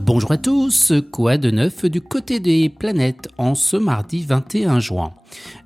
Bonjour à tous, quoi de neuf du côté des planètes en ce mardi 21 juin?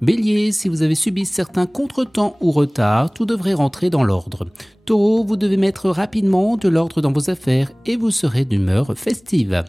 Bélier, si vous avez subi certains contretemps ou retards, tout devrait rentrer dans l'ordre. Taureau, vous devez mettre rapidement de l'ordre dans vos affaires et vous serez d'humeur festive.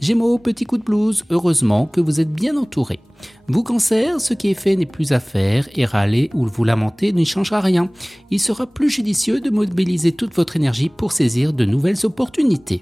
Gémeaux, petit coup de blues, heureusement que vous êtes bien entouré. Vous cancer, ce qui est fait n'est plus à faire et râler ou vous lamenter n'y changera rien. Il sera plus judicieux de mobiliser toute votre énergie pour saisir de nouvelles opportunités.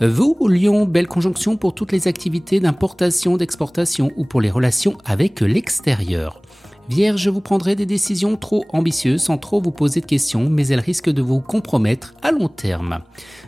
Vous, Lion, belle conjonction pour toutes les activités d'importation, d'exportation ou pour les relations avec l'extérieur. Vierge, vous prendrez des décisions trop ambitieuses sans trop vous poser de questions, mais elles risquent de vous compromettre à long terme.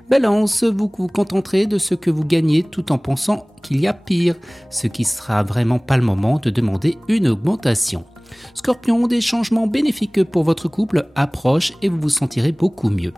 Balance, vous vous contenterez de ce que vous gagnez tout en pensant qu'il y a pire, ce qui sera vraiment pas le moment de demander une augmentation. Scorpion, des changements bénéfiques pour votre couple approchent et vous vous sentirez beaucoup mieux.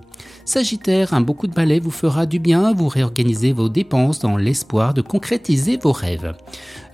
Sagittaire, un beaucoup de balai vous fera du bien, vous réorganisez vos dépenses dans l'espoir de concrétiser vos rêves.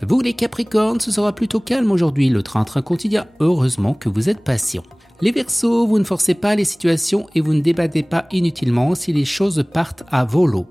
Vous les Capricornes, ce sera plutôt calme aujourd'hui, le train-train quotidien, heureusement que vous êtes patient. Les Verseaux, vous ne forcez pas les situations et vous ne débattez pas inutilement si les choses partent à volo.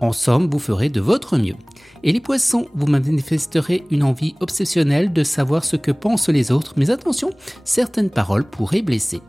En somme, vous ferez de votre mieux. Et les poissons, vous manifesterez une envie obsessionnelle de savoir ce que pensent les autres, mais attention, certaines paroles pourraient blesser.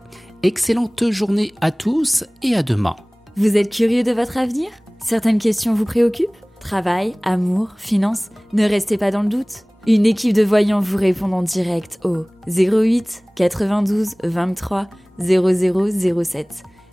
Excellente journée à tous et à demain. Vous êtes curieux de votre avenir? Certaines questions vous préoccupent? Travail, amour, finances Ne restez pas dans le doute. Une équipe de voyants vous répond en direct au 08 92 23 0007.